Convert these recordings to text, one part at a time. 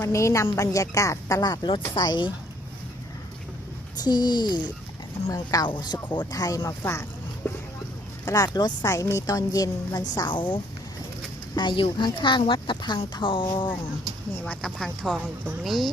วันนี้นำบรรยากาศตลาดรถไสที่เมืองเก่าสุขโขทัยมาฝาก ตลาดรถไสมีตอนเย็นวันเสาร์อ่าอยู่ข้างๆวัดตะพังทองนี่วัดตะพังทองอยู่ตรงนี้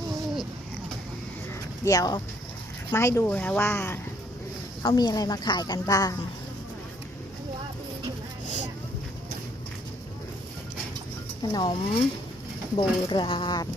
เดี๋ยวมาให้ดูนะว่าเขามีอะไรมาขายกันบ้าง ขนม โบราณ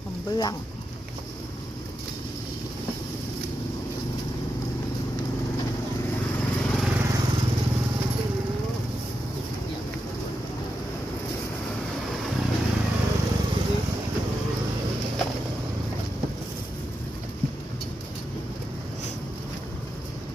ของเบื้อง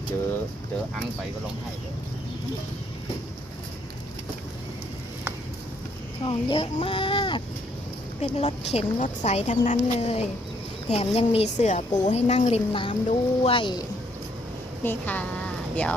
เจอเจออังไปก็ร้องไห้เลยของเยอะมาก เป็นรถเข็นรถใสทั้งนั้นเลย แถมยังมีเสื่อปูให้นั่งริมน้ำด้วย นี่ค่ะ เดี๋ยว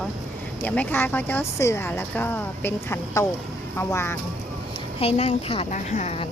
เดี๋ยวแม่ค้าเขาจะเสื่อแล้วก็เป็นขันโตกมาวาง ให้นั่งทานอาหาร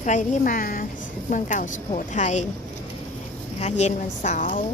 ใครที่มาเมืองเก่าสุโขทัย นะคะ เย็นวันเสาร์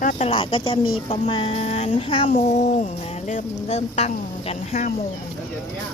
ก็ตลาดก็จะมีประมาณ5โมงนะเริ่มเริ่มตั้งกัน5โมงเดี๋ยวนี้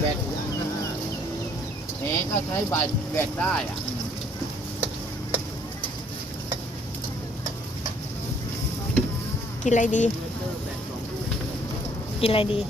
แบตแหมก็ใช้บัตรแบตได้อะกินอะไรดี กินอะไรดี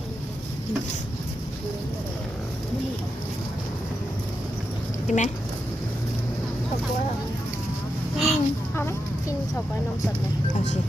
กินไหมเฉาก๊วยเหรอเอาไหมกินเฉาก๊วยนมสดไหมเอาสิ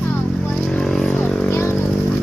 เฉาก๊วยนมสดแก้วหนึ่งค่ะ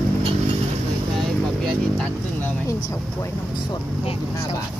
เคยใช้ปอเปี๊ยะที่ตัดครึ่งแล้วไหมกินเฉาก๊วยนมสดเนี่ยห้าบาท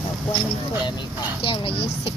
เฉาก๊วยนมสดแก้วละยี่สิบ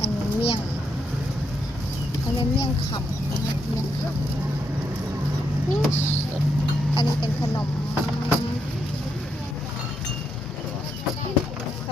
อันนี้เมี่ยงอันนี้เมี่ยงคำอันนี้เมี่ยงคำนี่อันนี้เป็นขนม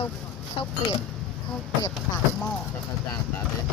ข้าวข้าวเกลียบข้าวเกลียบปากหม้อถ้าเขาจ้างตัดเลย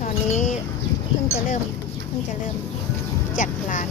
ตอนนี้เพิ่งจะเริ่มเพิ่งจะเริ่มจัดร้าน